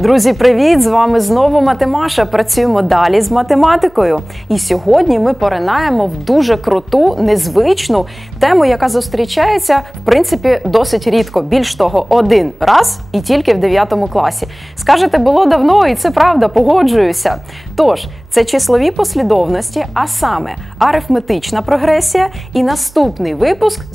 Друзі, привіт! З вами знову Матемаша. Працюємо далі з математикою. І сьогодні ми поринаємо в дуже круту, незвичну тему, яка зустрічається в принципі досить рідко. Більш того, один раз і тільки в 9 класі. Скажете, було давно, і це правда, погоджуюся. Тож, це числові послідовності, а саме арифметична прогресія. І наступний випуск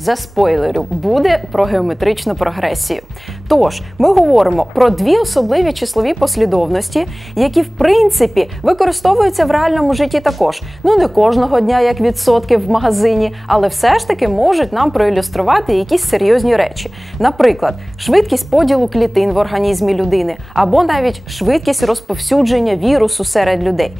за спойлерю буде про геометричну прогресію. Тож, ми говоримо про дві особливі числові послідовності, які в принципі використовуються в реальному житті також. Ну не кожного дня, як відсотки в магазині, але все ж таки можуть нам проілюструвати якісь серйозні речі. Наприклад, швидкість поділу клітин в організмі людини, або навіть швидкість розповсюдження вірусу серед людей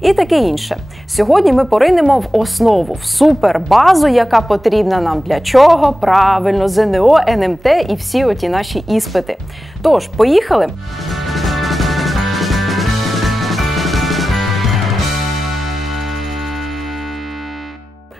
і таке інше. Сьогодні ми поринемо в основу, в супербазу, яка потрібна нам для чого? Правильно, ЗНО, НМТ і всі оті наші іспити. Тож, поїхали!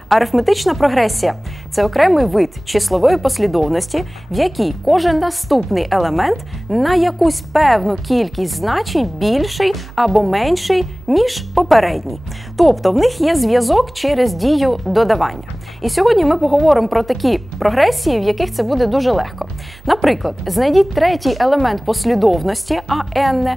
Арифметична прогресія це окремий вид числової послідовності, в якій кожен наступний елемент на якусь певну кількість значень більший або менший, ніж попередній. Тобто в них є зв'язок через дію додавання. І сьогодні ми поговоримо про такі прогресії, в яких це буде дуже легко. Наприклад, знайдіть третій елемент послідовності АН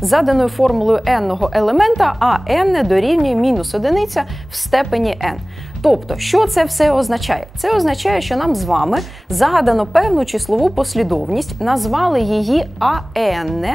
заданою формулою n елемента, а n дорівнює мінус одиниця в степені n. Тобто, що це все означає? Це означає, що нам з вами загадано певну числову послідовність, назвали її АН,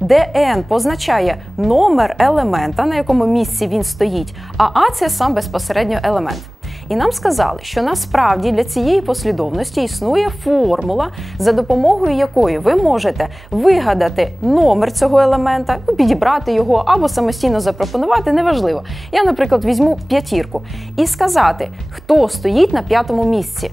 де n позначає номер елемента, на якому місці він стоїть, а А це сам безпосередньо елемент. І нам сказали, що насправді для цієї послідовності існує формула, за допомогою якої ви можете вигадати номер цього елемента, ну, підібрати його або самостійно запропонувати, неважливо. Я, наприклад, візьму п'ятірку і сказати, хто стоїть на п'ятому місці.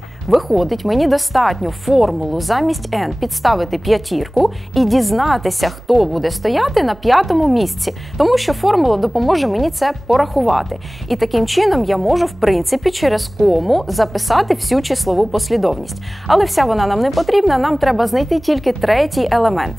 Виходить, мені достатньо формулу замість n підставити п'ятірку і дізнатися, хто буде стояти на п'ятому місці, тому що формула допоможе мені це порахувати. І таким чином я можу, в принципі, через кому записати всю числову послідовність. Але вся вона нам не потрібна, нам треба знайти тільки третій елемент.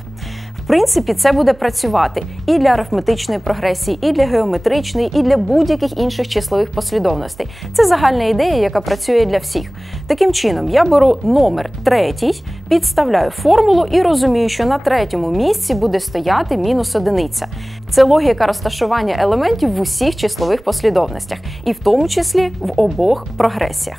В принципі, це буде працювати і для арифметичної прогресії, і для геометричної, і для будь-яких інших числових послідовностей. Це загальна ідея, яка працює для всіх. Таким чином, я беру номер третій, підставляю формулу і розумію, що на третьому місці буде стояти мінус одиниця. Це логіка розташування елементів в усіх числових послідовностях, і в тому числі в обох прогресіях.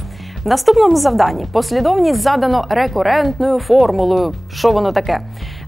Наступному завданні послідовність задано рекурентною формулою. Що воно таке?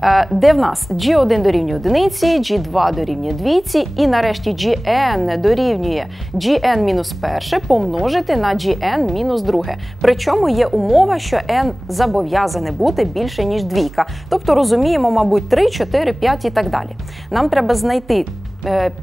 Е, де в нас G1 дорівнює одиниці, G2 дорівнює двійці, і нарешті Gn дорівнює Gn мінус перше помножити на Gn мінус друге. Причому є умова, що n зобов'язане бути більше, ніж двійка. Тобто розуміємо, мабуть, 3, 4, 5 і так далі. Нам треба знайти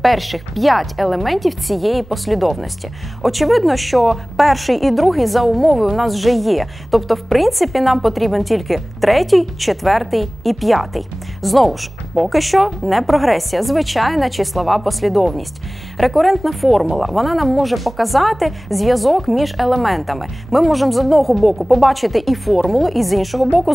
перших п'ять елементів цієї послідовності. Очевидно, що перший і другий за умови у нас вже є. Тобто, в принципі, нам потрібен тільки третій, четвертий і п'ятий. Знову ж, поки що не прогресія, звичайна числова послідовність. Рекурентна формула вона нам може показати зв'язок між елементами. Ми можемо з одного боку побачити і формулу, і з іншого боку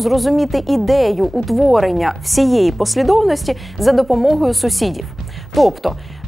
зрозуміти ідею утворення всієї послідовності за допомогою сусідів. Тобто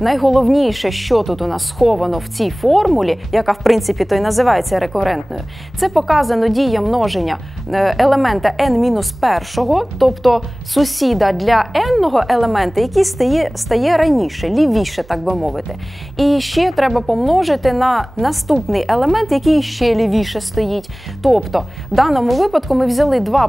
найголовніше, що тут у нас сховано в цій формулі, яка в принципі то й називається рекурентною, це показано дія множення е, елемента n-1, тобто сусіда для n елемента, який стає стає раніше, лівіше, так би мовити. І ще треба помножити на наступний елемент, який ще лівіше стоїть. Тобто, в даному випадку ми взяли два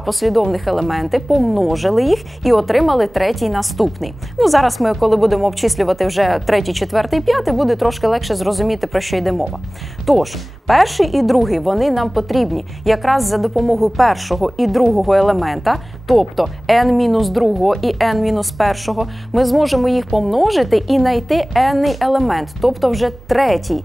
послідовних елементи, помножили їх і отримали третій наступний. Ну, Зараз ми, коли будемо обчислювати вже третій, четвертий, п'ятий, буде трошки легше зрозуміти, про що йде мова. Тож, перший і другий вони нам потрібні якраз за допомогою першого і другого елемента, тобто n-2 і n-1, ми зможемо їх помножити і знайти n елемент, тобто вже третій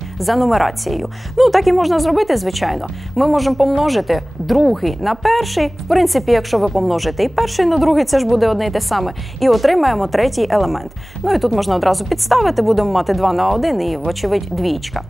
за нумерацією. Ну, так і можна зробити, звичайно. Ми можемо помножити другий на перший. В принципі, якщо ви помножите і перший на другий, це ж буде одне й те саме. І отримаємо третій елемент. Ну і тут можна одразу підставити, будемо мати 2 на 1 і, вочевидь, двічка.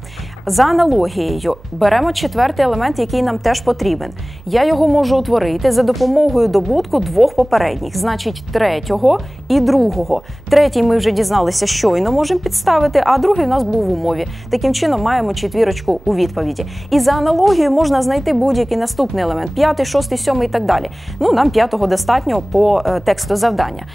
За аналогією, беремо четвертий елемент, який нам теж потрібен. Я його можу утворити за допомогою добутку двох попередніх, значить третього і другого. Третій ми вже дізналися, щойно можемо підставити, а другий у нас був в умові. Таким чином маємо четвірочку у відповіді. І за аналогією можна знайти будь-який наступний елемент п'ятий, шостий, сьомий і так далі. Ну, нам п'ятого достатньо по е, тексту завдання.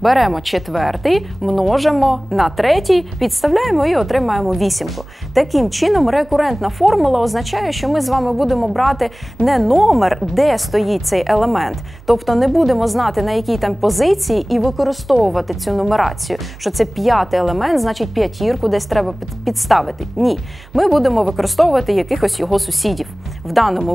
Беремо четвертий, множимо на третій, підставляємо і отримаємо вісімку. Таким чином, рекурентна формула означає, що ми з вами будемо брати не номер, де стоїть цей елемент, тобто не будемо знати на якій там позиції і використовувати цю нумерацію, що це п'ятий елемент, значить п'ятірку десь треба підставити. Ні, ми будемо використовувати якихось його сусідів. В даному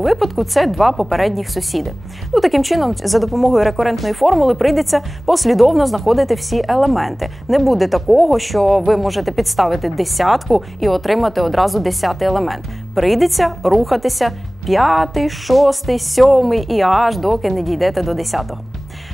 випадку це два попередніх сусіди. Ну таким чином, за допомогою рекурентної формули прийдеться послідовно знаходити всі елементи. Не буде такого, що ви можете підставити десятку і отримати одразу десятий елемент. Прийдеться рухатися п'ятий, шостий, сьомий і аж доки не дійдете до десятого.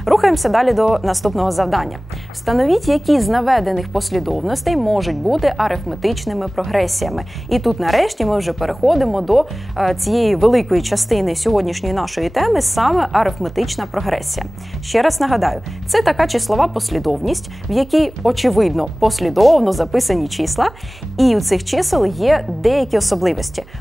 Рухаємося далі до наступного завдання. Встановіть, які з наведених послідовностей можуть бути арифметичними прогресіями. І тут, нарешті, ми вже переходимо до е, цієї великої частини сьогоднішньої нашої теми, саме арифметична прогресія. Ще раз нагадаю, це така числова послідовність, в якій очевидно послідовно записані числа, і у цих чисел є деякі особливості.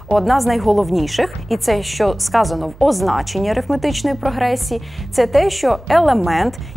Одна з найголовніших, і це що сказано в означенні арифметичної прогресії, це те, що елемент,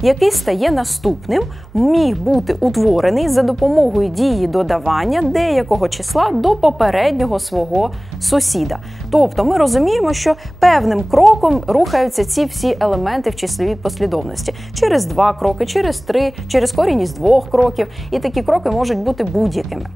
який стає наступним, міг бути утворений за допомогою дії додавання деякого числа до попереднього свого сусіда. Тобто ми розуміємо, що певним кроком рухаються ці всі елементи в числовій послідовності через два кроки, через три, через корінь із двох кроків, і такі кроки можуть бути будь-якими.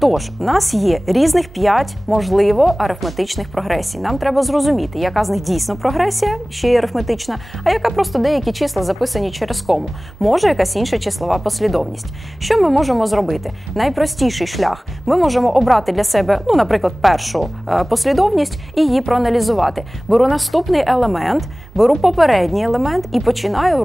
Тож, у нас є різних п'ять, можливо, арифметичних прогресій. Нам треба зрозуміти, яка з них дійсно прогресія, ще й арифметична, а яка просто деякі числа записані через кому. Може якась інша числова послідовність. Що ми можемо зробити? Найпростіший шлях ми можемо обрати для себе, ну, наприклад, першу е, послідовність і її проаналізувати. Беру наступний елемент, беру попередній елемент і починаю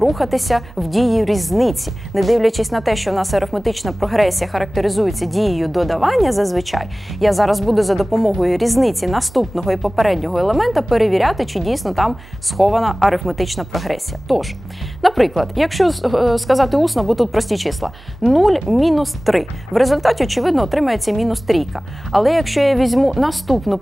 рухатися в дії різниці, не дивлячись на те, що в нас арифметична прогресія характеризується дією додавання зазвичай. Я зараз буду за допомогою різниці наступного і попереднього елемента перевіряти, чи дійсно там схована арифметична прогресія. Тож, наприклад, якщо е, сказати усно, бо тут прості числа 0 мінус 3. В результаті, очевидно, отримається мінус трійка. Але якщо я візьму наступну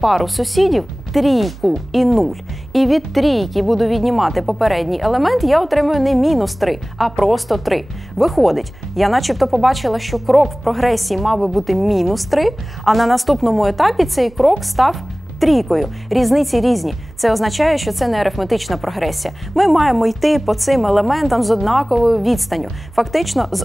пару сусідів, трійку і 0, і від трійки буду віднімати попередній елемент, я отримую не мінус 3, а просто 3. Виходить, я начебто побачила, що крок в прогресії мав би бути мінус 3, а на наступному етапі цей крок став трійкою. Різниці різні. Це означає, що це не арифметична прогресія. Ми маємо йти по цим елементам з однаковою відстанню, фактично з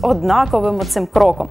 однаковим цим кроком.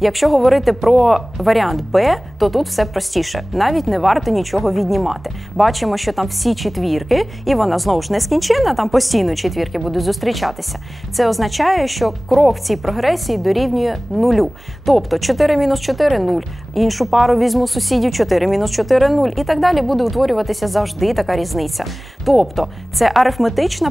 Якщо говорити про варіант Б, то тут все простіше. Навіть не варто нічого віднімати. Бачимо, що там всі четвірки, і вона знову ж нескінченна, там постійно четвірки будуть зустрічатися. Це означає, що крок цій прогресії дорівнює нулю. Тобто 4 мінус 4 0, іншу пару візьму сусідів 4 мінус 4 0 і так далі буде утворюватися завжди така різниця. Тобто це арифметична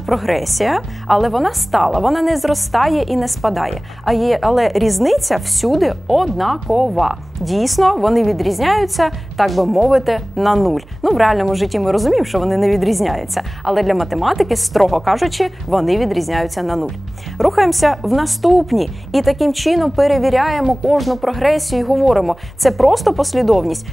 прогресія, але вона стала, вона не зростає і не спадає. А є, але різниця всюди однакова. Дійсно, вони відрізняються, так би мовити, на нуль. Ну, в реальному житті ми розуміємо, що вони не відрізняються, але для математики, строго кажучи, вони відрізняються на нуль. Рухаємося в наступні і таким чином перевіряємо кожну прогресію і говоримо, це просто послідовність,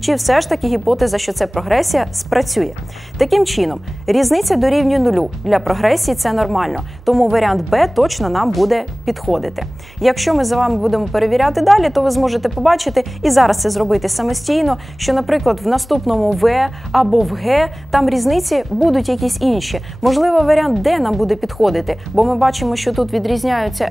чи все ж таки гіпотеза, що це прогресія, спрацює. Таким чином, різниця дорівнює нулю. Для прогресії це нормально, тому варіант Б точно нам буде підходити. Якщо ми з вами будемо перевіряти далі, то ви зможете побачити і зараз це зробити самостійно, що, наприклад, в наступному В або в Г там різниці будуть якісь інші. Можливо, варіант Д нам буде підходити, бо ми бачимо, що тут відрізняються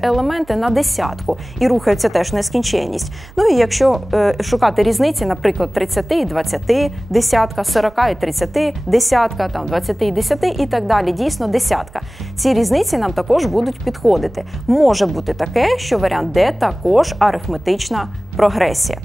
елементи на десятку і рухаються теж нескінченність. Ну і якщо е, шукати різниці, наприклад, 30 і 20, десятка, 40 і 30, десятка, там 20 і 10 і так далі, дійсно десятка. Ці різниці нам також будуть підходити. Може бути таке, що варіант Д також арифметична прогресія.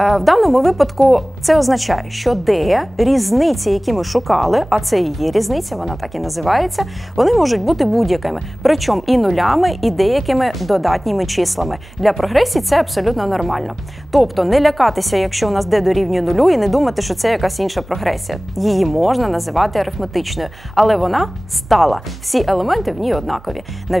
Е, в даному випадку це означає, що де різниці, які ми шукали, а це і є різниця, вона так і називається, вони можуть бути будь-якими, причому і нулями, і деякими додатніми числами. Для прогресії це абсолютно нормально. Тобто не лякатися, якщо у нас де дорівнює нулю, і не думати, що це якась інша прогресія. Її можна називати арифметичною, але вона стала. Всі елементи в ній однакові. На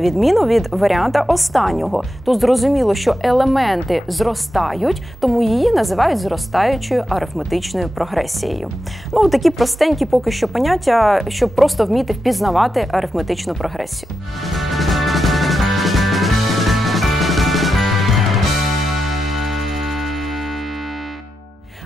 відміну від варіанта останнього. Тут зрозуміло, що елементи зростають, тому її називають зростаючою арифметичною прогресією. Ну, такі простенькі поки що поняття, щоб просто вміти впізнавати арифметичну прогресію.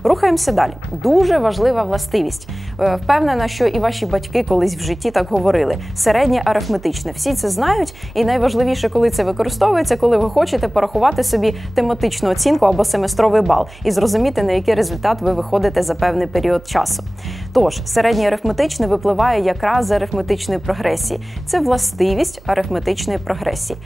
Рухаємося далі. Дуже важлива властивість. Е, впевнена, що і ваші батьки колись в житті так говорили. Середнє арифметичне. Всі це знають, і найважливіше, коли це використовується, коли ви хочете порахувати собі тематичну оцінку або семестровий бал і зрозуміти, на який результат ви виходите за певний період часу. Тож, середнє арифметичне випливає якраз з арифметичної прогресії. Це властивість арифметичної прогресії.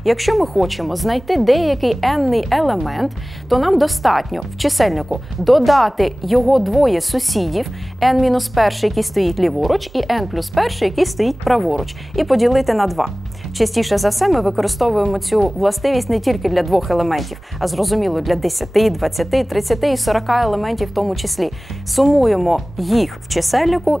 Якщо ми хочемо знайти деякий енний елемент, то нам достатньо в чисельнику додати його двоє сусідів, n-1, який стоїть ліворуч, і n плюс 1, який стоїть праворуч, і поділити на 2. Частіше за все ми використовуємо цю властивість не тільки для двох елементів, а зрозуміло для 10, 20, 30 і 40 елементів в тому числі. Сумуємо їх в чисельнику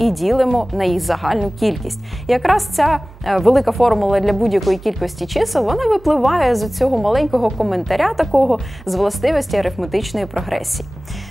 і ділимо на їх загальну кількість. І якраз ця велика формула для будь-якої кількості чисел вона випливає з цього маленького коментаря, такого з властивості арифметичної прогресії.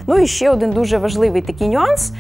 Ну і ще один дуже важливий такий нюанс.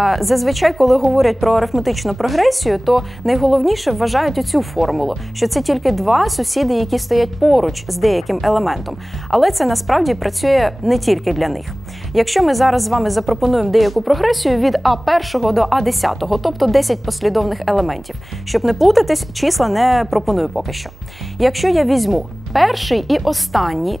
Зазвичай, коли говорять про арифметичну прогресію, то найголовніше вважають оцю формулу, що це тільки два сусіди, які стоять поруч з деяким елементом. Але це насправді працює не тільки для них. Якщо ми зараз з вами запропонуємо деяку прогресію від А1 до А10, тобто 10 послідовних елементів, щоб не плутатись, числа не пропоную поки що. Якщо я візьму перший і останній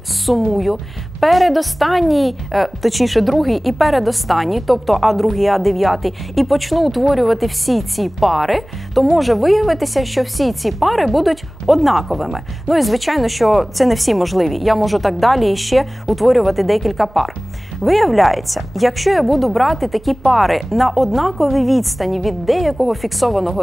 сумую, передостанній, е, точніше, другий і передостанній, тобто А 2 А 9 і почну утворювати всі ці пари, то може виявитися, що всі ці пари будуть однаковими. Ну і звичайно, що це не всі можливі. Я можу так далі ще утворювати декілька пар. Виявляється, якщо я буду брати такі пари на однаковій відстані від деякого фіксованого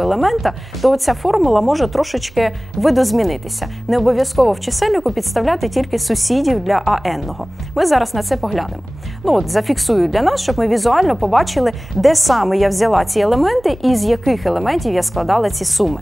елемента, то ця формула може трошечки видозмінитися. Не обов'язково в чисельнику підставляти тільки сусідів для АН. Ми зараз на це поглянемо. Ну от Зафіксую для нас, щоб ми візуально побачили, де саме я взяла ці елементи і з яких елементів я складала ці суми.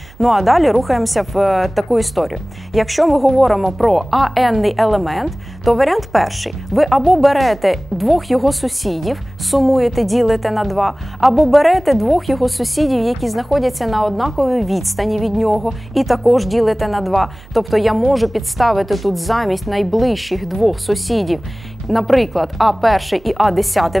Ну а далі рухаємося в е, таку історію. Якщо ми говоримо про АНний елемент, то варіант перший: ви або берете двох його сусідів, сумуєте, ділите на два, або берете двох його сусідів, які знаходяться на однаковій відстані від нього, і також ділите на два. Тобто я можу підставити тут замість найближчих двох сусідів наприклад, А1 і А10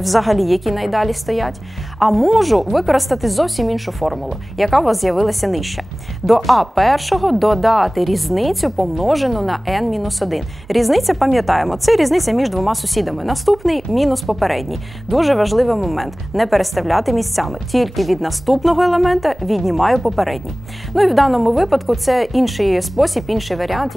взагалі, які найдалі стоять, а можу використати зовсім іншу формулу, яка у вас з'явилася нижче. До А1 додати різницю помножену на n-1. Різниця, пам'ятаємо, це різниця між двома сусідами. Наступний мінус попередній. Дуже важливий момент не переставляти місцями. Тільки від наступного елемента віднімаю попередній. Ну і в даному випадку це інший спосіб, інший варіант,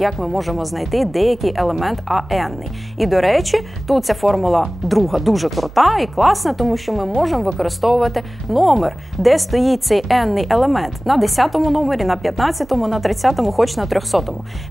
як ми можемо знайти деякий елемент АН. І, до речі, Тут ця формула друга дуже крута і класна, тому що ми можемо використовувати номер, де стоїть цей n елемент на 10-му номері, на 15, на 30, хоч на 300.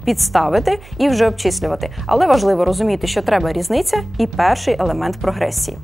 Підставити і вже обчислювати. Але важливо розуміти, що треба різниця і перший елемент прогресії.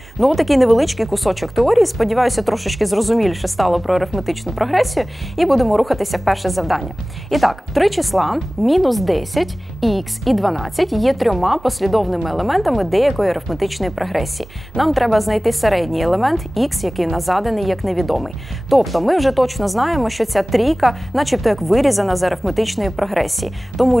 Ну, такий невеличкий кусочок теорії. Сподіваюся, трошечки зрозуміліше стало про арифметичну прогресію, і будемо рухатися в перше завдання. І так, три числа мінус 10, х і 12 є трьома послідовними елементами деякої арифметичної прогресії. Нам треба знайти середній елемент х, який нас заданий як невідомий. Тобто, ми вже точно знаємо, що ця трійка, начебто, як вирізана з арифметичної прогресії. Тому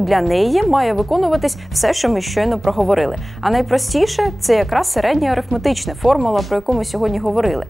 для неї має виконуватись все, що ми щойно проговорили. А найпростіше це якраз середнє арифметичне формула, про яку ми сьогодні говорили.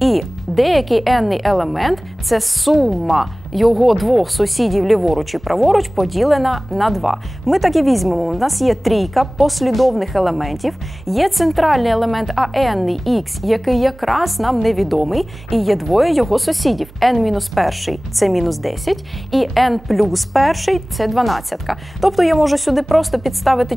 І деякий n елемент це сума його двох сусідів ліворуч і праворуч поділена на 2. Ми так і візьмемо. У нас є трійка послідовних елементів, є центральний елемент АН Х, який якраз нам невідомий, і є двоє його сусідів. n-1 це мінус 10, і n плюс 1 це 12. Тобто я можу сюди просто підставити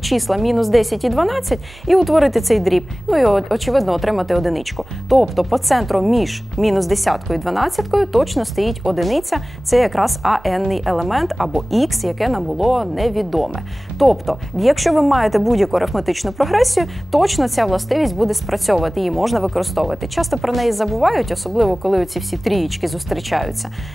числа мінус 10 і 12 і утворити цей дріб. Ну і очевидно отримати одиничку. Тобто по центру між мінус 10 і 12 точно стоїть одиниця це якраз АНний елемент або Х, яке нам було невідоме. Тобто, якщо ви маєте будь-яку арифметичну прогресію, точно ця властивість буде спрацьовувати, її можна використовувати. Часто про неї забувають, особливо коли ці всі трієчки зустрічаються.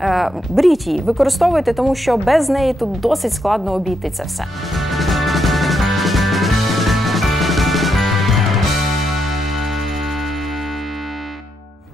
Е, беріть її, використовуйте, тому що без неї тут досить складно обійти це все.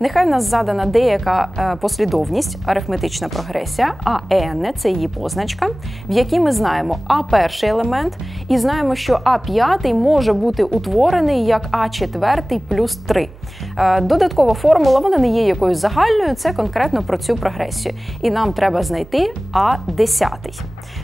Нехай в нас задана деяка е, послідовність, арифметична прогресія, а n – це її позначка, в якій ми знаємо а перший елемент, і знаємо, що а п'ятий може бути утворений як а четвертий плюс 3. Е, додаткова формула, вона не є якоюсь загальною, це конкретно про цю прогресію. І нам треба знайти а десятий.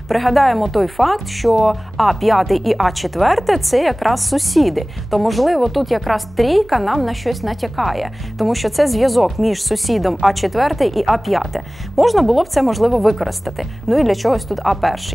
Пригадаємо той факт, що а п'ятий і а четверте це якраз сусіди. То, можливо, тут якраз трійка нам на щось натякає, тому що це зв'язок між сусідом А4 і А5. Можна було б це можливо використати. Ну і для чогось тут А1.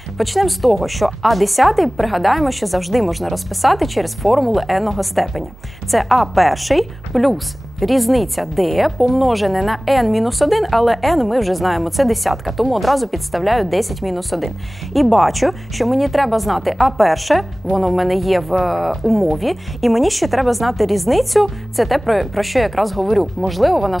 Почнемо з того, що А10 пригадаємо, що завжди можна розписати через формулу n-го степеня. Це А1 плюс різниця d помножене на n-1, але n ми вже знаємо, це десятка, тому одразу підставляю 10-1. І бачу, що мені треба знати А перше, воно в мене є в е, умові, і мені ще треба знати різницю. Це те, про, що я якраз говорю. Можливо, вона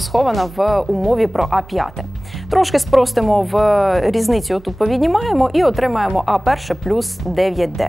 схована в умові про А5. Трошки спростимо в е, різницю, тут повіднімаємо і отримаємо А перше плюс 9D.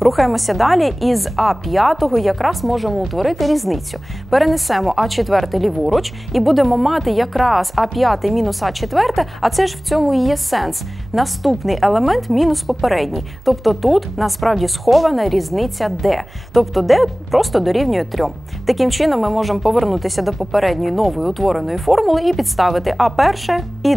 Рухаємося далі, і з А5 якраз можемо утворити різницю. Перенесемо А4 ліворуч і будемо мати якраз А5 мінус А4, а це ж в цьому і є сенс. Наступний елемент мінус попередній. Тобто тут насправді схована різниця D. Тобто D просто дорівнює 3. Таким чином ми можемо повернутися до попередньої нової утвореної формули і підставити А перше і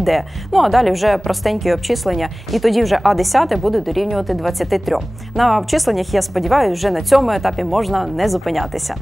D. Ну а далі вже простенькі обчислення, і тоді вже А10 буде дорівнювати 23. На обчисленнях, я сподіваюся, вже на цьому етапі можна не зупинятися.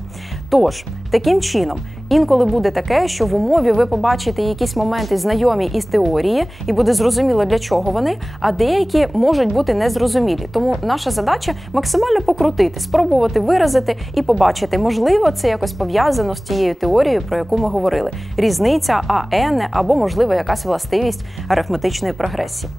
Тож, таким чином, інколи буде таке, що в умові ви побачите якісь моменти знайомі із теорії, і буде зрозуміло, для чого вони, а деякі можуть бути незрозумілі. Тому наша задача максимально покрутити, спробувати виразити і побачити, можливо, це якось пов'язано з тією теорією, про яку ми говорили: різниця АН або, можливо, якась властивість арифметичної прогресії.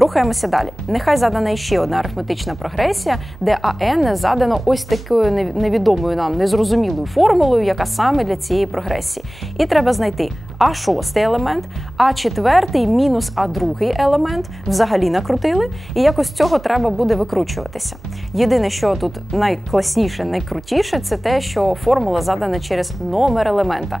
Рухаємося далі. Нехай задана ще одна арифметична прогресія, де АН задано ось такою невідомою нам незрозумілою формулою, яка саме для цієї прогресії. І треба знайти а шостий елемент, а четвертий мінус а другий елемент взагалі накрутили, і якось цього треба буде викручуватися. Єдине, що тут найкласніше, найкрутіше, це те, що формула задана через номер елемента.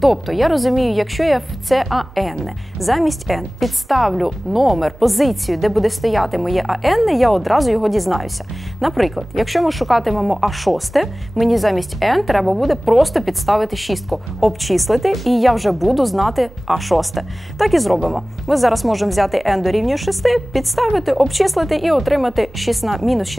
Тобто я розумію, якщо я в це АН замість N підставлю номер, позицію, де буде стояти моє АН, я одразу його дізнаюся. Наприклад, якщо ми шукатимемо А6, мені замість N треба буде просто підставити шістку, обчислити, і я вже буду знати знати А6. Так і зробимо. Ми зараз можемо взяти n дорівнює 6, підставити, обчислити і отримати 16, мінус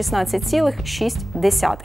16,6.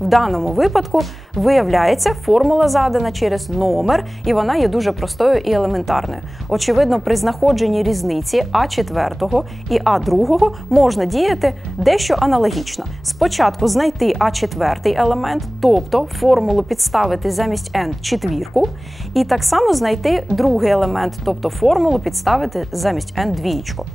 В даному випадку виявляється, формула задана через номер, і вона є дуже простою і елементарною. Очевидно, при знаходженні різниці А4 і А2 можна діяти дещо аналогічно. Спочатку знайти А4 елемент, тобто формулу підставити замість n четвірку, і так само знайти другий елемент, тобто формулу підставити замість n двієчку.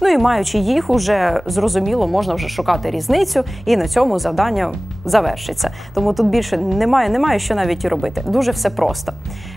Ну і маючи їх, уже зрозуміло, можна вже шукати різницю, і на цьому завдання завершиться. Тому тут більше немає, немає що навіть і робити. Дуже все просто.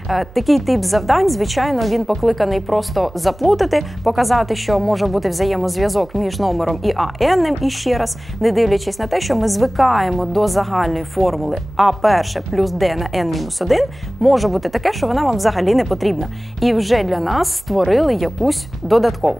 Е, такий тип завдань, звичайно, він покликаний просто заплутати, показати, що може бути взаємозв'язок між номером і АН, і ще раз, не дивлячись на те, що ми звикаємо до загальної формули А перше плюс Д на n-1, може бути таке, що вона вам взагалі не потрібна. І вже для нас створили якусь додаткову.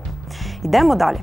Йдемо далі.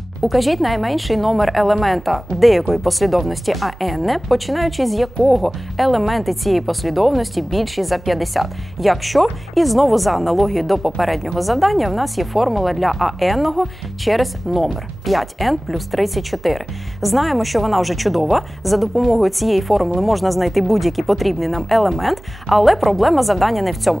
Укажіть найменший номер елемента деякої послідовності АН, починаючи з якого елементи цієї послідовності більші за 50. Якщо і знову за аналогією до попереднього завдання, в нас є формула для АН через номер 5n плюс 34. Знаємо, що вона вже чудова. За допомогою цієї формули можна знайти будь-який потрібний нам елемент, але проблема завдання не в цьому.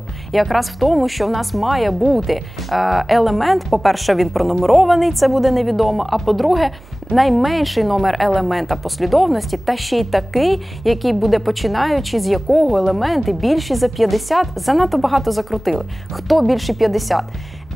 Якраз в тому, що в нас має бути е, елемент, по-перше, він пронумерований, це буде невідомо. А по-друге, найменший номер елемента послідовності, та ще й такий, який буде починаючи з якого елементи більші за 50, занадто багато закрутили. Хто більше 50?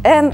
N,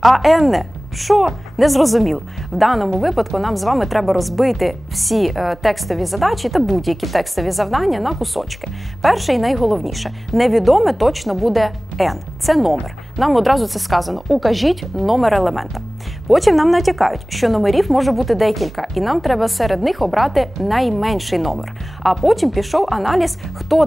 а N що не зрозуміло. В даному випадку нам з вами треба розбити всі е, текстові задачі та будь-які текстові завдання на кусочки. Перше і найголовніше невідоме точно буде n. Це номер. Нам одразу це сказано: укажіть номер елемента. Потім нам натякають, що номерів може бути декілька, і нам треба серед них обрати найменший номер. А потім пішов аналіз, хто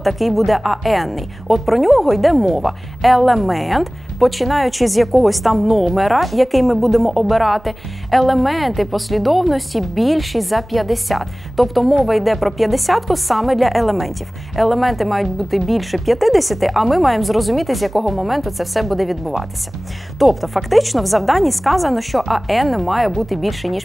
такий буде АНний. От про нього йде мова. Елемент, починаючи з якогось там номера, який ми будемо обирати, елементи послідовності більші за 50. Тобто мова йде про 50 саме для елементів. Елементи мають бути більше 50, а ми маємо зрозуміти, з якого моменту це все буде відбуватися. Тобто, фактично, в завданні сказано, що АН має бути більше, ніж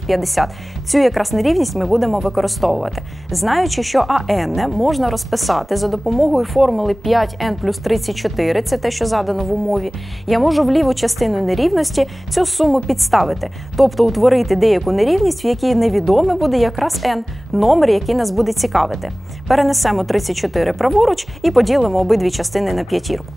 50. Цю якраз нерівність ми будемо використовувати. Знаючи, що АН можна розписати за допомогою формули 5n плюс 34, це те, що задано в умові, я можу в ліву частину нерівності цю суму підставити, тобто утворити деяку нерівність, в якій невідоме буде якраз n, номер, який нас буде цікавити. Перенесемо 34 праворуч і поділимо обидві частини на п'ятірку.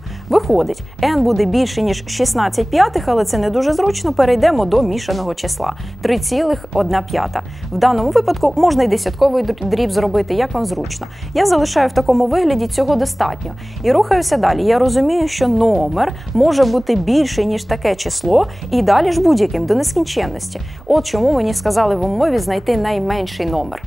Виходить, n буде більше, ніж 16 п'ятих, але це не дуже зручно. Перейдемо до мішаного числа 3,1 п'ята. В даному випадку можна й десятковий дріб зробити, як вам зручно. Я залишаю в такому вигляді, цього достатньо. І рухаюся далі. Я розумію, що номер може бути більший, ніж таке число, і далі ж будь-яким до нескінченності. От чому мені сказали в умові знайти найменший номер.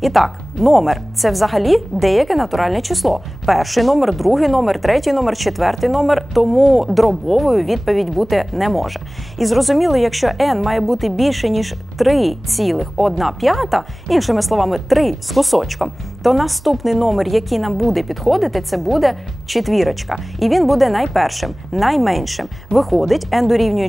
І так, номер це взагалі деяке натуральне число. Перший номер, другий номер, третій номер, четвертий номер, тому дробовою відповідь бути не може. І зрозуміло, якщо n має бути більше, ніж 3,1 п'ята, іншими словами, 3 з кусочком, то наступний номер, який нам буде підходити, це буде четвірочка. І він буде найпершим, найменшим. Виходить, n дорівнює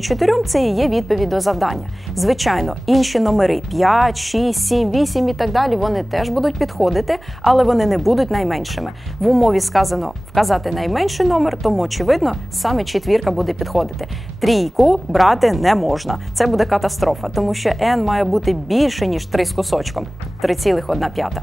4, це і є відповідь до завдання. Звичайно, інші номери 5, 6, 7, 8 і так далі, вони теж будуть підходити, але вони не будуть найменшими. В умові сказано вказати найменший номер, тому очевидно, саме четвірка буде підходити. Трійку брати не можна. Це буде катастрофа, тому що n має бути більше ніж 3 з кусочком 3,1 п'ята.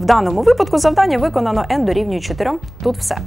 В даному випадку завдання виконано n дорівнює 4. Тут все.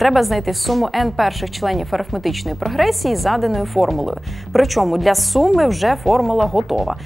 Треба знайти суму n перших членів арифметичної прогресії заданою формулою. Причому для суми вже формула готова.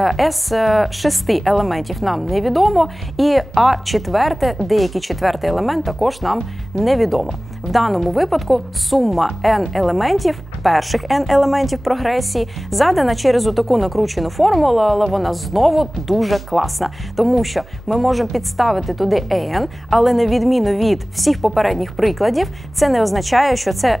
С е, шести елементів нам невідомо, і А четверте, деякий четвертий елемент також нам невідомо. В даному випадку сума n елементів, перших n елементів прогресії, задана через таку накручену формулу, але вона знову дуже класна, тому що ми можемо підставити туди n, але на відміну від всіх попередніх прикладів, це не означає, що це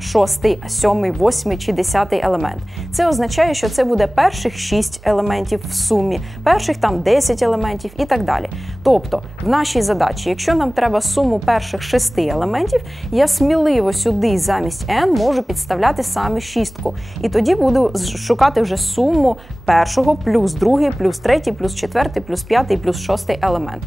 шостий, сьомий, восьмий чи десятий елемент. Це означає, що це буде перших шість елементів в сумі, перших там 10 елементів і так далі. Тобто, в нашій задачі, якщо нам треба суму перших шести елементів, я сміливо сюди замість n можу підставляти саме шістку. І тоді буду шукати вже суму першого, плюс другий, плюс третій, плюс четвертий, плюс п'ятий, плюс шостий елемент.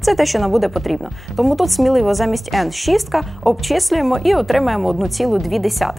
Це те, що нам буде потрібно. Тому тут сміливо замість n шістка обчислюємо і отримаємо 1,2.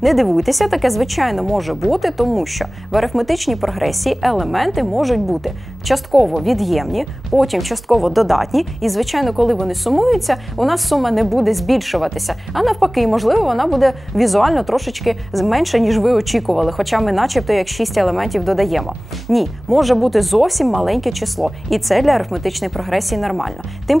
Не дивуйтеся, таке звичайно може бути, тому що в арифметичній прогресії елементи можуть бути частково від'ємні, потім частково додатні. І, звичайно, коли вони сумуються, у нас сума не буде збільшуватися. А навпаки, можливо, вона буде візуально трошечки менша, ніж ви очікували, хоча ми, начебто, як 6 елементів додаємо. Ні, може бути зовсім маленьке число, і це для арифметичної прогресії нормально. Тим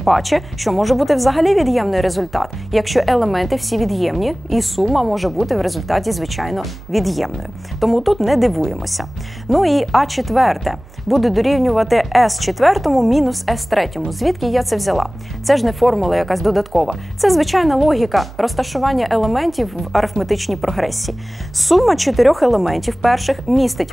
паче, що може бути взагалі від'ємний результат, якщо елементи всі від'ємні, і сума може бути в результаті, звичайно, від'ємною. Тому тут не дивуємося. Ну і А четверте. Буде дорівнювати s четвертому мінус s третьому. Звідки я це взяла? Це ж не формула якась додаткова. Це звичайна логіка розташування елементів в арифметичній прогресії. Сума чотирьох елементів перших містить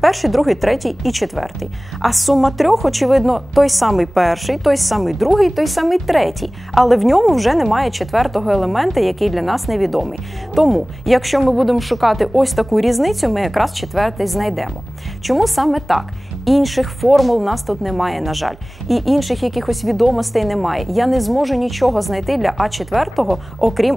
перший, другий, третій і четвертий. А сума трьох, очевидно, той самий перший, той самий другий, той самий третій. Але в ньому вже немає четвертого елемента, який для нас невідомий. Тому, якщо ми будемо шукати ось таку різницю, ми якраз четвертий знайдемо. Чому саме так? Інших формул у нас тут немає, на жаль, і інших якихось відомостей немає. Я не зможу нічого знайти для А4, окрім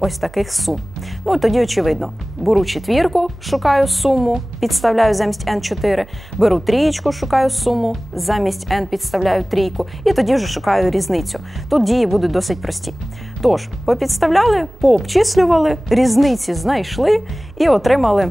ось таких сум. Ну тоді, очевидно, беру четвірку, шукаю суму, підставляю замість n4, беру трієчку, шукаю суму, замість n підставляю трійку, і тоді вже шукаю різницю. Тут дії будуть досить прості. Тож, попідставляли, пообчислювали, різниці знайшли і отримали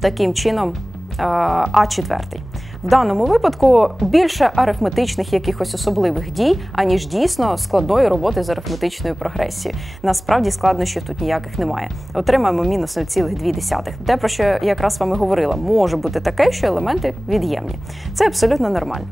таким чином А4. В даному випадку більше арифметичних якихось особливих дій, аніж дійсно складної роботи з арифметичною прогресією. Насправді складнощів тут ніяких немає. Отримаємо мінус 0,2. Те, про що я якраз вами говорила, може бути таке, що елементи від'ємні. Це абсолютно нормально.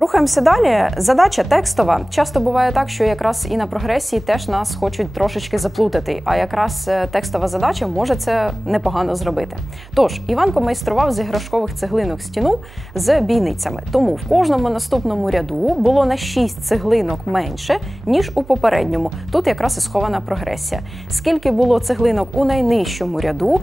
Рухаємося далі. Задача текстова. Часто буває так, що якраз і на прогресії теж нас хочуть трошечки заплутати. А якраз е, текстова задача може це непогано зробити. Тож, Іванко майстрував з іграшкових цеглинок стіну з бійницями. Тому в кожному наступному ряду було на 6 цеглинок менше, ніж у попередньому. Тут якраз і схована прогресія. Скільки було цеглинок у найнижчому ряду,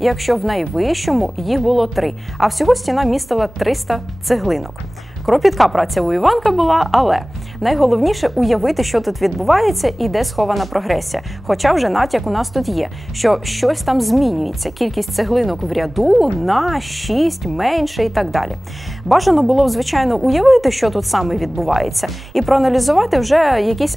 якщо в найвищому їх було 3. А всього стіна містила 300 цеглинок. Кропітка праця у Іванка була, але найголовніше уявити, що тут відбувається і де схована прогресія. Хоча вже натяк у нас тут є, що щось там змінюється. Кількість цеглинок в ряду на 6 менше і так далі. Бажано було б, звичайно, уявити, що тут саме відбувається, і проаналізувати вже якісь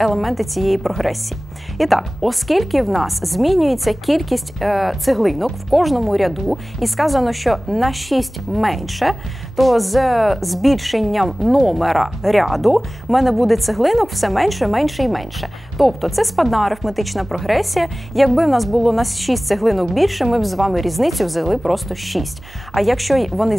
елементи цієї прогресії. І так, оскільки в нас змінюється кількість е, цеглинок в кожному ряду, і сказано, що на 6 менше, то з збільшенням номера ряду в мене буде цеглинок все менше, менше і менше. Тобто це спадна арифметична прогресія. Якби в нас було на 6 цеглинок більше, ми б з вами різницю взяли просто 6. А якщо вони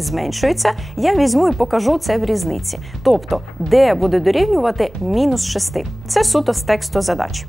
зменшуються, я візьму і покажу це в різниці. Тобто, де буде дорівнювати мінус 6. Це суто з тексту задачі.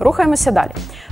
Рухаємося далі.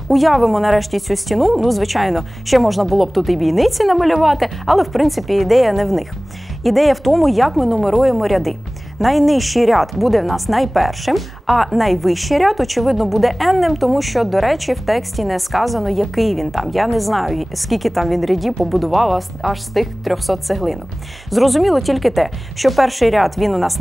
Уявимо нарешті цю стіну. Ну, звичайно, ще можна було б тут і бійниці намалювати, але в принципі ідея не в них. Ідея в тому, як ми нумеруємо ряди. Найнижчий ряд буде в нас найпершим, а найвищий ряд, очевидно, буде енним, тому що, до речі, в тексті не сказано, який він там. Я не знаю, скільки там він рядів побудував аж з тих 300 цеглинок. Зрозуміло тільки те, що перший ряд він у нас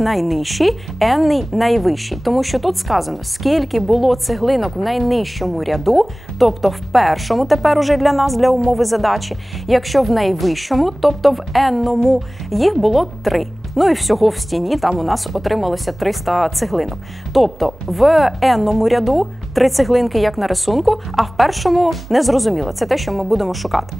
найнижчий, енний найвищий, тому що тут сказано, скільки було цеглинок в найнижчому ряду, тобто в першому, тепер уже для нас, для умови задачі, якщо в найвищому, тобто в енному, їх було три. Ну і всього в стіні там у нас отрималося 300 цеглинок. Тобто в енному ряду три цеглинки, як на рисунку, а в першому не зрозуміло. Це те, що ми будемо шукати.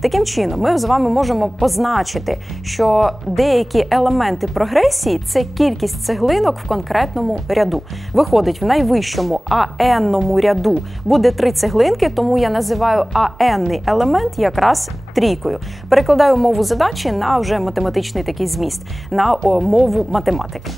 Таким чином, ми з вами можемо позначити, що деякі елементи прогресії це кількість цеглинок в конкретному ряду. Виходить, в найвищому АНному ряду буде три цеглинки, тому я називаю АНний елемент якраз трійкою. Перекладаю мову задачі на вже математичний такий зміст, на мову математики.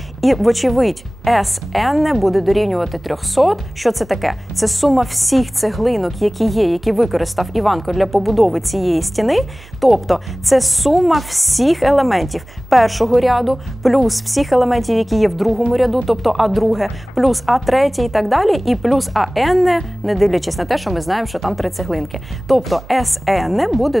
І, вочевидь, SN буде дорівнювати 300. Що це таке? Це сума всіх цеглинок, які є, які використав Іванко для побудови цієї стіни. Тобто це сума всіх елементів першого ряду, плюс всіх елементів, які є в другому ряду, тобто А друге, плюс А третє і так далі, і плюс АН, не дивлячись на те, що ми знаємо, що там три цеглинки. Тобто SN буде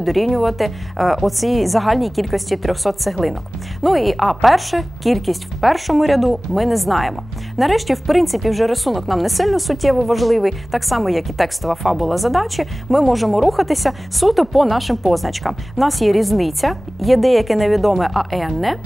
дорівнювати е, оцій загальній кількості 300 цеглинок. Ну і А перше, кількість в першому ряду ми не знаємо. Нарешті, в принципі, вже рисунок нам не сильно суттєво важливий, так само, як і текстова фабула задачі, ми можемо рухатися суто по нашим позначкам. У нас є різниця, є деяке невідоме АН, е,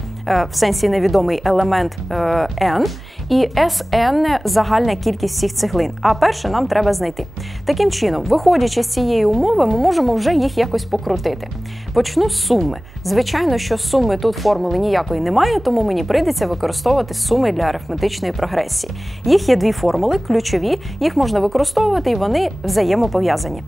в сенсі невідомий елемент е, N, і SN загальна кількість всіх цеглин. А перше нам треба знайти. Таким чином, виходячи з цієї умови, ми можемо вже їх якось покрутити. Почну з суми. Звичайно, що суми тут формули ніякої немає, тому мені прийдеться використовувати суми для арифметичної прогресії. Їх є дві формули, ключові, їх можна використовувати і вони взаємопов'язані.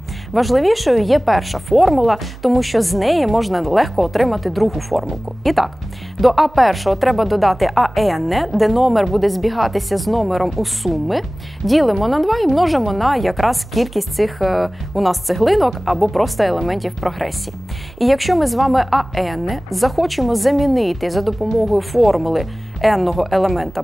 Важливішою є перша формула, тому що з неї можна легко отримати другу формулку. І так, до А1 треба додати АН, де номер буде збігатися з номером у суми. Ділимо на 2 і множимо на якраз кількість цих е, у нас цеглинок або просто елементів прогресії. І якщо ми з вами АН захочемо замінити за допомогою формули n-ного елемента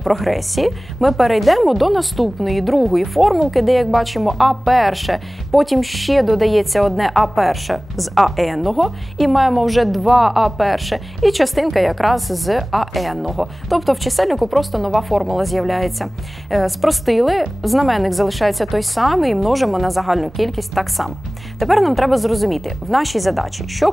прогресії, ми перейдемо до наступної другої формулки, де, як бачимо, А перше, потім ще додається одне А перше з АН-ного, і маємо вже два А перше, і частинка якраз з АН-ного. Тобто в чисельнику просто нова формула з'являється. Е, спростили, знаменник залишається той самий і множимо на загальну кількість так само. Тепер нам треба зрозуміти в нашій задачі, що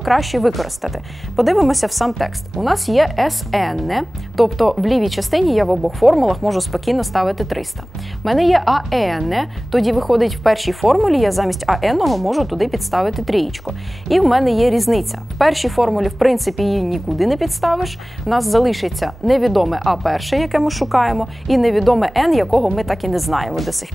краще використати. Подивимося в сам текст. У нас є SN, тобто в лівій частині я в обох формулах можу спокійно ставити 300. У мене є АН, тоді виходить в першій формулі, я замість АН можу туди підставити трієчку. І в мене є різниця. В першій формулі, в принципі, її нікуди не підставиш. У нас залишиться невідоме А перше, яке ми шукаємо, і невідоме N, якого ми так і не знаємо до сих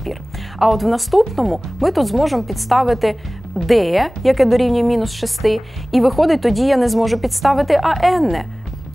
пір. А от в наступному ми тут зможемо підставити D, яке дорівнює мінус 6, і виходить, тоді я не зможу підставити АН,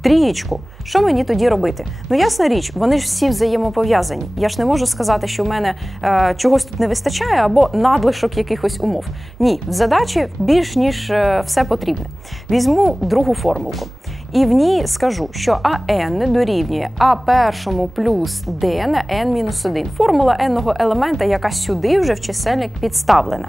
трієчку. Що мені тоді робити? Ну, ясна річ, вони ж всі взаємопов'язані. Я ж не можу сказати, що в мене е, чогось тут не вистачає або надлишок якихось умов. Ні, в задачі більш ніж е, все потрібне. Візьму другу формулку. І в ній скажу, що АН дорівнює А першому плюс Д на N-1. Формула n-ного елемента, яка сюди вже в чисельник підставлена.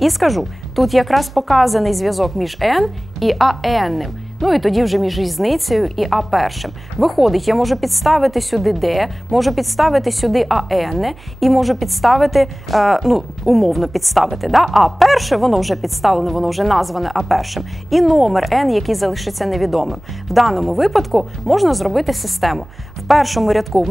І скажу, тут якраз показаний зв'язок між n і АН. Ну і тоді вже між різницею і А першим. Виходить, я можу підставити сюди Д, можу підставити сюди АН і можу підставити, е, ну, умовно підставити. Да? А перше, воно вже підставлене, воно вже назване А першим. І номер N, який залишиться невідомим. В даному випадку можна зробити систему. В першому рядку в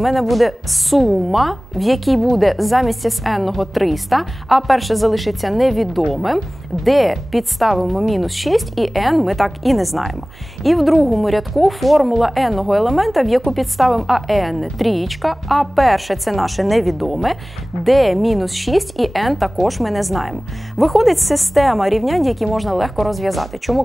мене буде сума, в якій буде замість SN 300, а перше залишиться невідомим, де підставимо мінус 6 і n ми так і не знаємо. І в другому рядку формула n-ного елемента, в яку підставимо АН трієчка, а перше це наше невідоме, d мінус 6 і n також ми не знаємо. Виходить система рівнянь, які можна легко розв'язати. Чому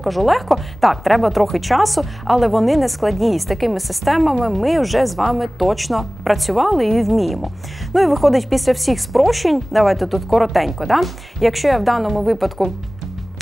кажу легко? Так, треба трохи часу, але вони не складні. І з такими системами ми вже з вами точно працювали і вміємо. Ну і виходить, після всіх спрощень, давайте тут коротенько, да? якщо я в даному випадку.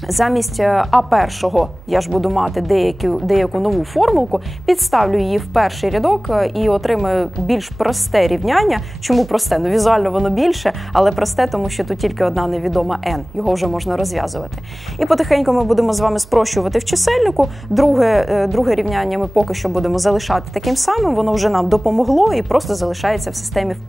Замість е, А першого я ж буду мати деяку, деяку нову формулку, підставлю її в перший рядок е, і отримаю більш просте рівняння. Чому просте? Ну візуально воно більше, але просте, тому що тут тільки одна невідома n, його вже можна розв'язувати. І потихеньку ми будемо з вами спрощувати в чисельнику. Друге е, друге рівняння ми поки що будемо залишати таким самим, воно вже нам допомогло і просто залишається в системі в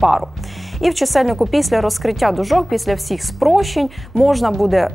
пару. І в чисельнику після розкриття дужок, після всіх спрощень можна буде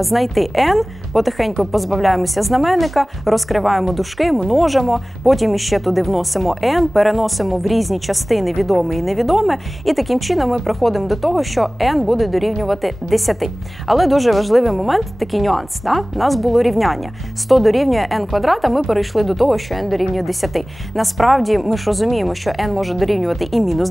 знайти n, потихеньку позбавляємося знаменника, розкриваємо дужки, множимо, потім іще туди вносимо n, переносимо в різні частини відоме і невідоме, і таким чином ми приходимо до того, що n буде дорівнювати 10. Але дуже важливий момент, такий нюанс. Да? У нас було рівняння. 100 дорівнює n квадрат, а ми перейшли до того, що n дорівнює 10. Насправді ми ж розуміємо, що n може дорівнювати і мінус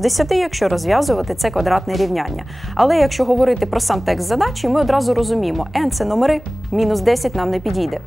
10, якщо розв'язувати це квадратне рівняння. Але якщо говорити про сам текст задачі, ми одразу розуміємо, n – це номери, мінус 10 нам не підійде.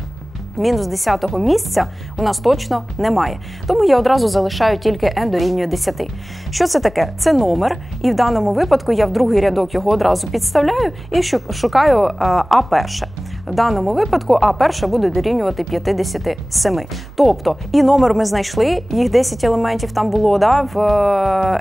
Мінус 10 місця у нас точно немає. Тому я одразу залишаю тільки n дорівнює 10. Що це таке? Це номер, і в даному випадку я в другий рядок його одразу підставляю і шукаю А перше. В даному випадку А перше буде дорівнювати 57. Тобто і номер ми знайшли, їх 10 елементів там було да, в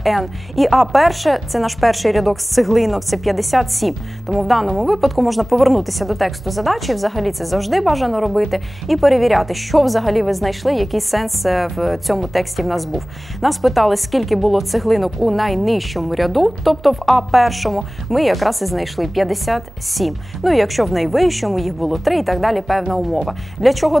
N. Е, і А перше це наш перший рядок з цеглинок, це 57. Тому в даному випадку можна повернутися до тексту задачі, взагалі це завжди бажано робити, і перевіряти, що взагалі ви знайшли, який сенс е, в цьому тексті в нас був. Нас питали, скільки було цеглинок у найнижчому ряду, тобто в А першому, ми якраз і знайшли 57. Ну і якщо в найвищому їх було 3 і так далі певна умова. Для чого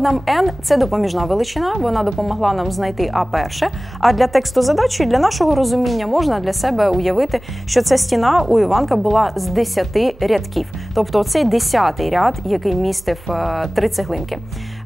нам n? Це допоміжна величина, вона допомогла нам знайти А перше. А для тексту задачі, для нашого розуміння, можна для себе уявити, що ця стіна у Іванка була з 10 рядків. Тобто цей 10 ряд, який містив е, три цеглинки.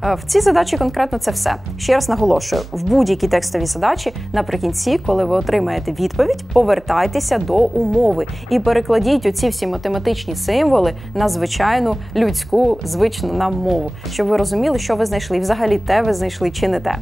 Е, В цій задачі конкретно це все. Ще раз наголошую: в будь-якій текстовій задачі наприкінці, коли ви отримаєте відповідь, повертайтеся до умови і перекладіть оці всі математичні символи на звичайну людську звичну нам мову, щоб ви розуміли, що ви знайшли, і взагалі те ви знайшли чи не те.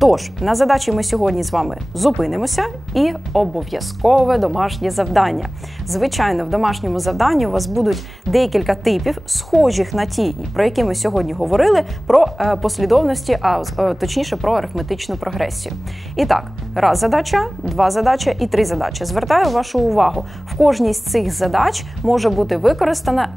Тож на задачі ми сьогодні з вами зупинимося і обов'язкове домашнє завдання. Звичайно, в домашньому завданні у вас будуть декілька типів, схожих на ті, про які ми сьогодні говорили, про е, послідовності, а е, точніше про арифметичну прогресію. І так, раз задача, два задача і три задачі. Звертаю вашу увагу, в кожній з цих задач може бути використана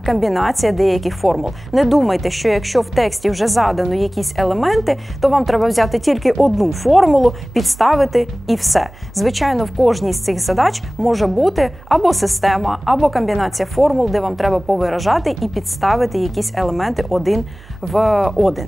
комбінація деяких формул. Не думайте, що якщо в тексті вже задано якісь елементи, то вам треба взяти тільки одну формулу, підставити і все. Звичайно, в кожній з цих задач може бути або система, або комбінація формул, де вам треба повиражати і підставити якісь елементи один в один.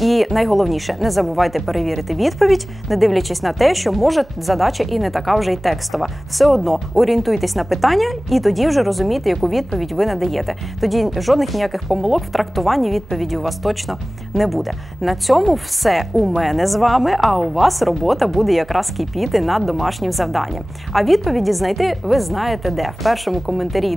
І найголовніше, не забувайте перевірити відповідь, не дивлячись на те, що може задача і не така вже й текстова. Все одно орієнтуйтесь на питання і тоді вже розумійте, яку відповідь ви надаєте. Тоді жодних ніяких помилок в трактуванні відповіді у вас точно не буде. На цьому все у мене з вами. А у вас робота буде якраз кипіти над домашнім завданням. А відповіді знайти ви знаєте де в першому коментарі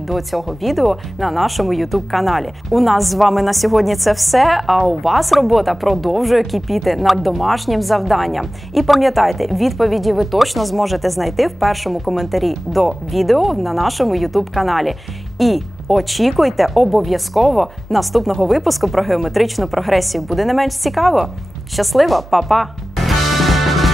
до цього відео на нашому youtube каналі. У нас з вами на сьогодні це все. А у вас робота продовжує кипіти над домашнім завданням. І пам'ятайте, відповіді ви точно зможете знайти в першому коментарі до відео на нашому youtube каналі. І очікуйте обов'язково наступного випуску про геометричну прогресію. Буде не менш цікаво. Щасливо, па-па!